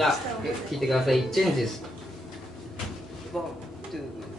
じゃあ聞いてくださいチェンジですワン、ツー。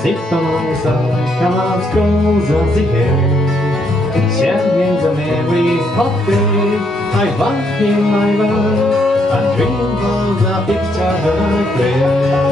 Sit by my side, come out close as the hair Sharing the memories of day I want in my world I dream of the picture that I create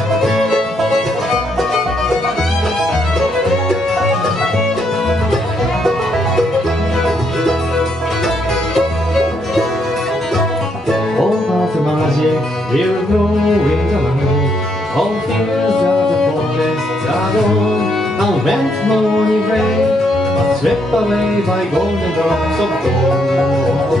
magic will grow in the night All fears of the forest are gone And when morning rain are swept away by golden drops of gold.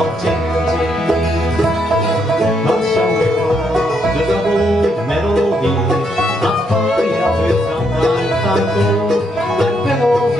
Of changing unfold Like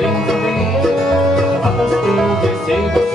in the But still save a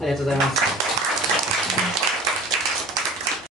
ありがとうございます。